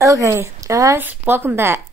Okay, guys, welcome back.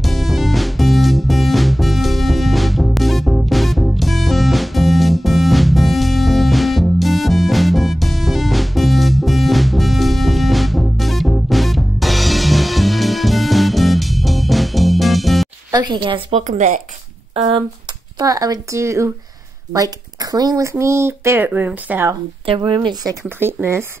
Okay guys, welcome back. Um, thought I would do like clean with me ferret room style. The room is a complete mess.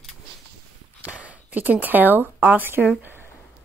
If you can tell, Oscar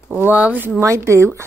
loves my boot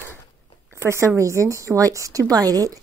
for some reason. He likes to bite it.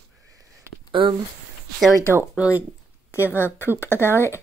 Um, so he don't really give a poop about it.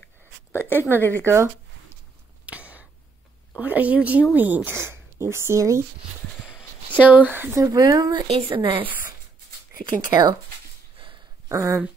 But there's my baby girl. What are you doing, you silly? So, the room is a mess, if you can tell. Um,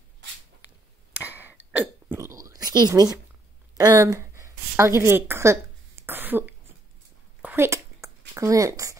excuse me. Um, I'll give you a cl quick glimpse.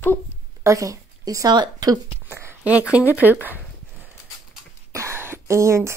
Poop. Okay, you saw it. Poop. Yeah, clean the poop. And,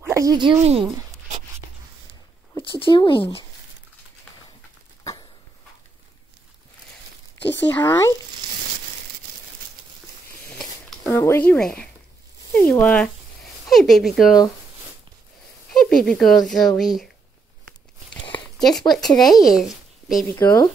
what are you doing? What you doing? Did you say hi? Uh, where you at? There you are. Hey, baby girl. Baby girl Zoe. Guess what today is, baby girl?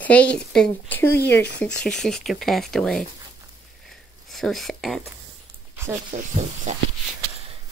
Today it's been two years since your sister passed away. So sad. So, so, so sad.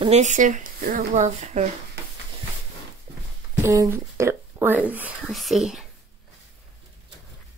I miss her and I love her. And it was, let's see,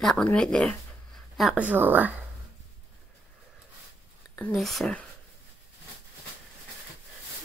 that one right there. That was Lola. I miss her.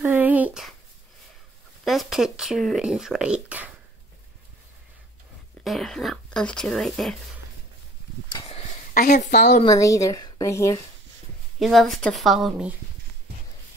Right. This picture is right there. No, those two right there. I have followed my leader right here. He loves to follow me.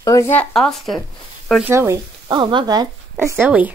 Or is that Oscar? Or Zoe? Oh, my bad. That's Zoe.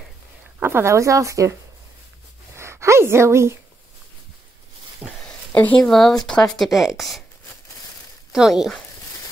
I thought that was Oscar. Hi, Zoe. And he loves plastic bags. Don't you?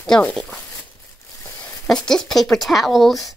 Don't you? That's just paper towels.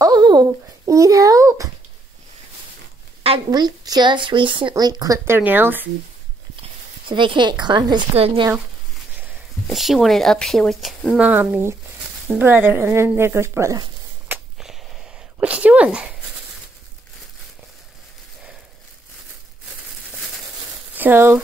Oh, you need help? And we just recently clipped their nails. Mm-hmm. So they can't climb as good now. And she wanted up here with mommy, brother, and then there goes brother. What you doing? So,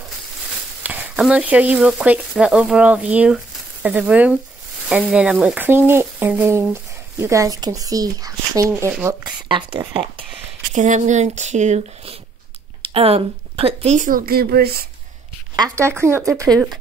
I'm going to show you real quick the overall view of the room. And then I'm going to clean it. And then you guys can see how clean it looks after the fact. Because I'm going to um, put these little goobers, after I clean up their poop,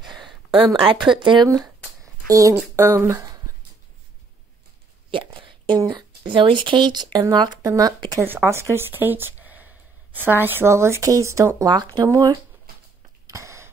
um, I put them in, um, yeah, in Zoe's cage and lock them up because Oscar's cage slash Lola's cage don't lock no more.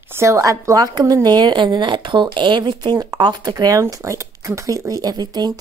So I lock them in there and then I pull everything off the ground, like completely everything,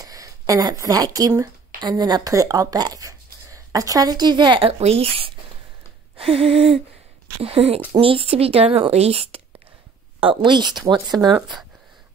and I vacuum and then I put it all back. I try to do that at least, it needs to be done at least, at least once a month.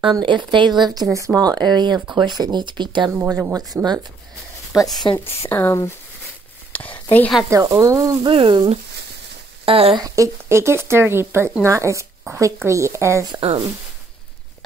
Um, if they lived in a small area, of course, it needs to be done more than once a month. But since, um, they have their own room, uh, it, it gets dirty, but not as quickly as um,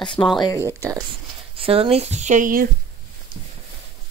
a small area does. So let me show you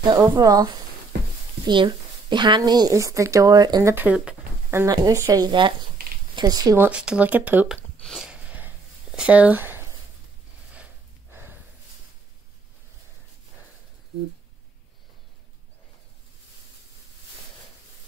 the overall view. Behind me is the door and the poop. I'm not going to show you that because who wants to look at poop? So,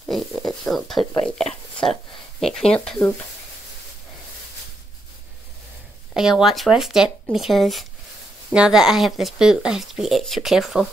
it's a little poop right there. So, I clean up poop. I gotta watch where I step because now that I have this boot, I have to be extra careful.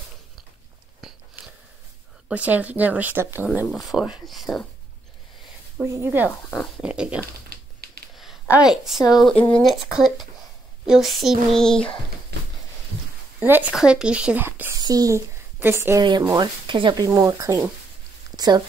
Which I've never stepped on them before, so. Where did you go? Oh, there you go. Alright, so in the next clip, you'll see me. Next clip, you should see this area more, because it'll be more clean. So,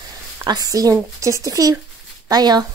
I'll see you in just a few. Bye, y'all.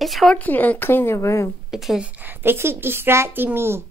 It's hard to clean the room because they keep distracting me.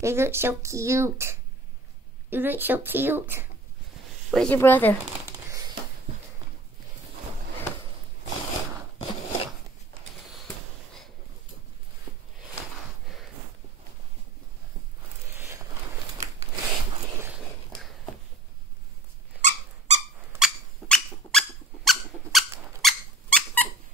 They look so cute. You look so cute. Where's your brother?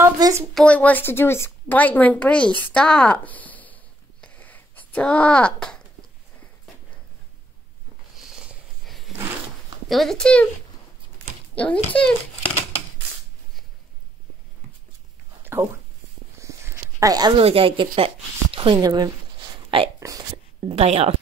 All this boy wants to do is bite my brace. Stop. Stop. Go in the tube. Go in the tube. Oh. Alright, I really gotta get back, clean the room. Alright, bye y'all.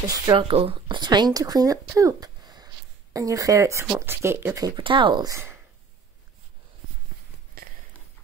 The struggle of trying to clean up poop. And your ferrets want to get your paper towels.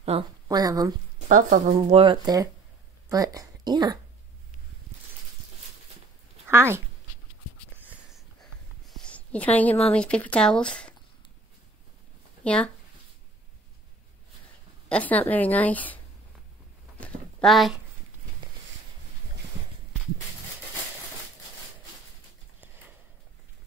Well, one of them. Both of them were up there. But, yeah. Hi. You trying to get mommy's paper towels? Yeah? That's not very nice. Bye.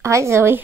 Hi, Zoe.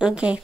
Okay.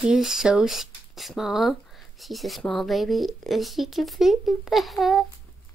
She's so small. She's a small baby, and she can fit in the hat.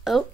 Oh.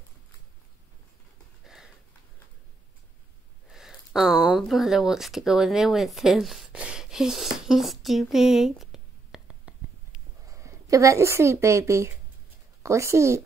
Oh, brother wants to go in there with him. He's too big. Go back to sleep, baby. Go sleep.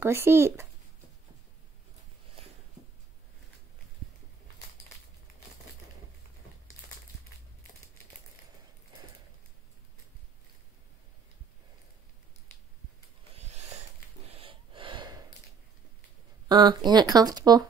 Go sleep. Uh, isn't it comfortable?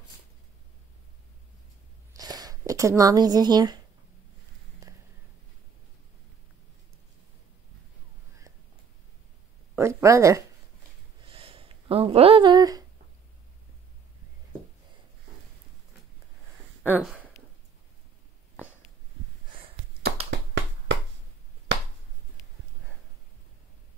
Because mommy's in here. Where's brother? Oh, brother. Oh.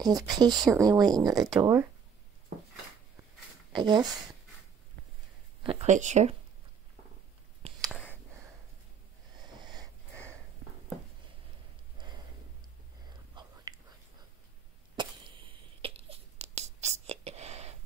He's patiently waiting at the door. I guess. Not quite sure.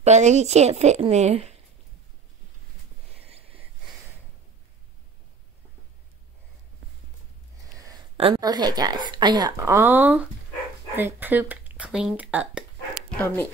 Brother, you can't fit in there. Um, okay guys, I got all the poop cleaned up for me.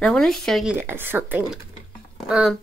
I want to show you guys something. Um,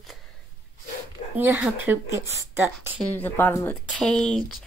you know how poop gets stuck to the bottom of the cage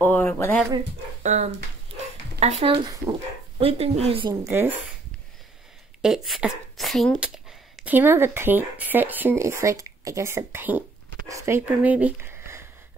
or whatever? Um, I found we've been using this. It's a pink, came out of the paint section. It's like, I guess a paint scraper maybe.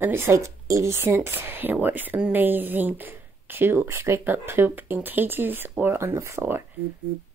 Um, it's like 80 cents. It works amazing to scrape up poop in cages or on the floor.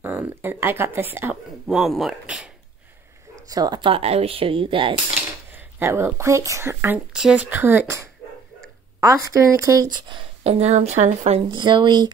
Um, and I got this at Walmart. So I thought I would show you guys that real quick. I just put Oscar in the cage, and now I'm trying to find Zoe.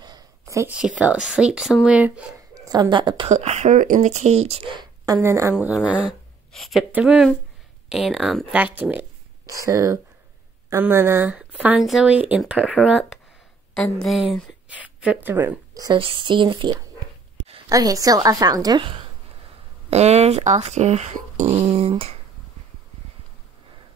I think she fell asleep somewhere. So I'm about to put her in the cage and then I'm gonna strip the room and um, vacuum it. So I'm gonna find Zoe and put her up and then strip the room. So see you in a few. Okay, so I found her. There's Oscar and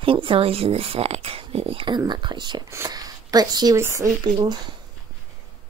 I think Zoe's in the sack. Maybe I'm not quite sure. But she was sleeping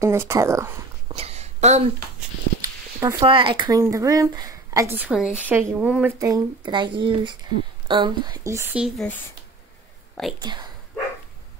in this pillow. Um, before I clean the room, I just wanted to show you one more thing that I use. Um, you see this, like,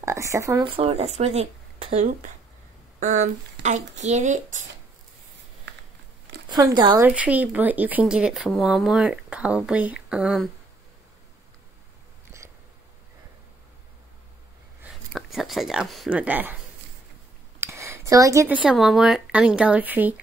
uh, stuff on the floor? That's where they poop. Um, I get it from Dollar Tree, but you can get it from Walmart, probably. Um, oh, it's upside down. My bad. So I get this at Walmart, I mean Dollar Tree.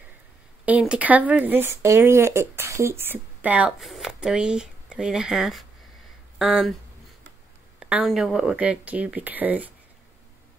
And to cover this area, it takes about three, three and a half. Um, I don't know what we're going to do because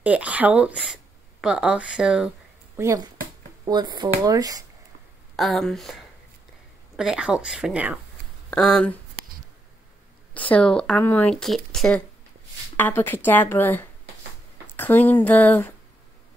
it helps, but also we have wood floors. Um, but it helps for now. Um, so I'm to get to Abracadabra, clean the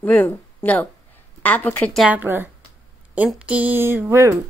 room. No, Abracadabra empty room.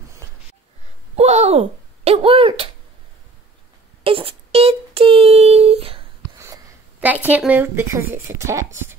Whoa! It worked! It's empty! That can't move because it's attached.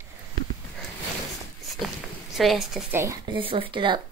So it has to stay. I just lift it up.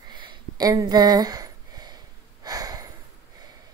And the...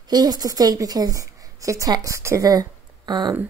He has to stay because it's attached to the um,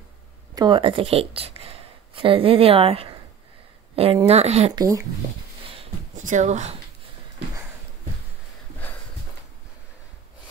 door of the cage. So there they are. They are not happy. So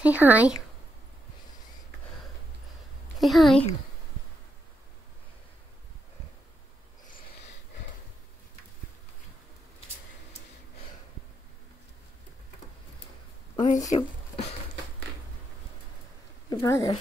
Say hi. Say hi. Where's your, your brother?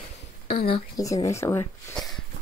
Don't know. He's in there somewhere.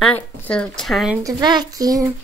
Alright, so time to vacuum.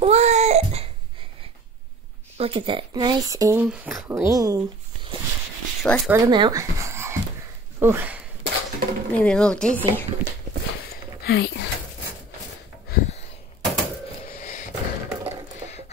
What? Look at that. Nice and clean. So let's let him out. Oh, maybe a little dizzy. Alright.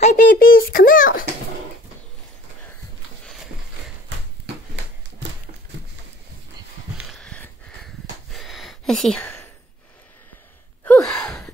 Hi, babies. Come out. Let's see. Whew.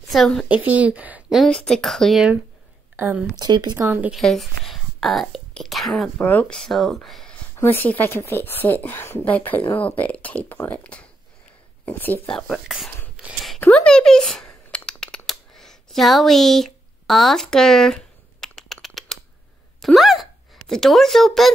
So, if you notice the clear um, tube is gone because uh, it kind of broke, so I'm going to see if I can fix it by putting a little bit of tape on it and see if that works. Come on, babies. Zoe, Oscar. Come on. The door's open.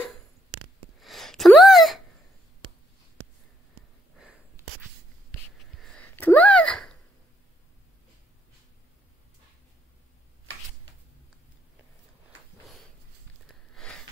Come on. Come on.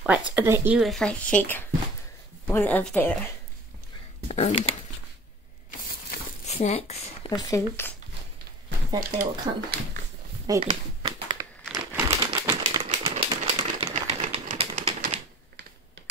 Watch, I bet you if I shake one of their um, snacks or foods, that they will come. Maybe.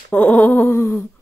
Oh.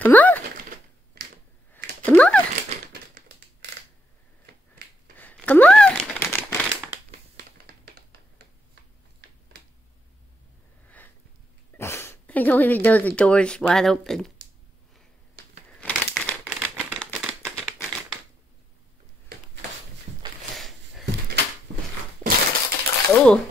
Come on. Come on. Come on. I don't even know the door is wide open. Oh,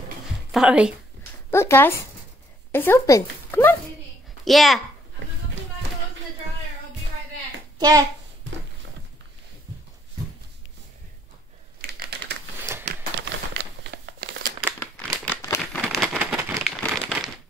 sorry. Look, guys. It's open. Come on. Yeah. I'm gonna go put my clothes in the dryer. I'll be right back. Okay.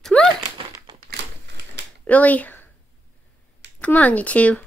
Come on. Really? Come on, you two.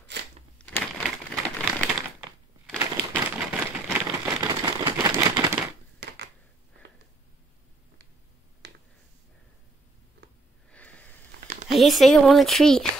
Guess they don't want a treat.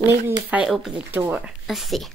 Maybe if I open the door. Let's see.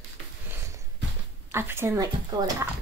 I pretend like I'm going out.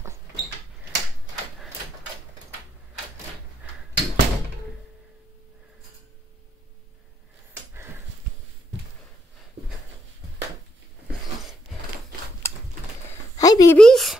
Hi, babies.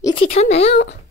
You can come out.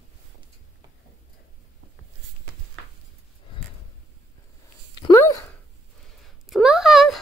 Come on. Come on.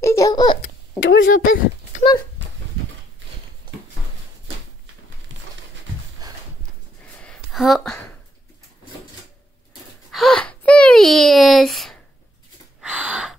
There you go. Look. Door's open. Come on. Oh. Oh, there he is.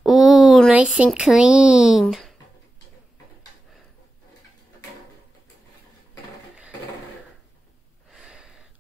Ooh, nice and clean.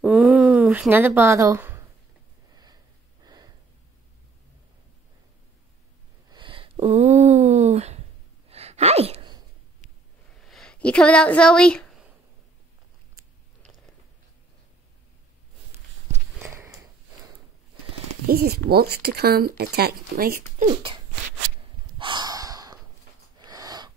Ooh, another bottle. Ooh. Hi. You coming out, Zoe? He just wants to come attack my boot.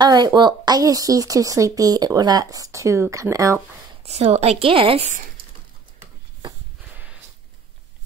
Alright, well, I guess she's too sleepy and relaxed to come out. So I guess...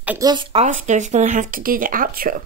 I guess Oscar's gonna have to do the outro.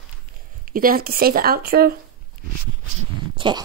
You gonna have to say the outro? Okay.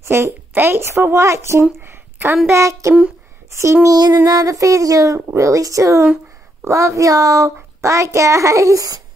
Say, thanks for watching. Come back and see me in another video really soon. Love y'all. Bye, guys.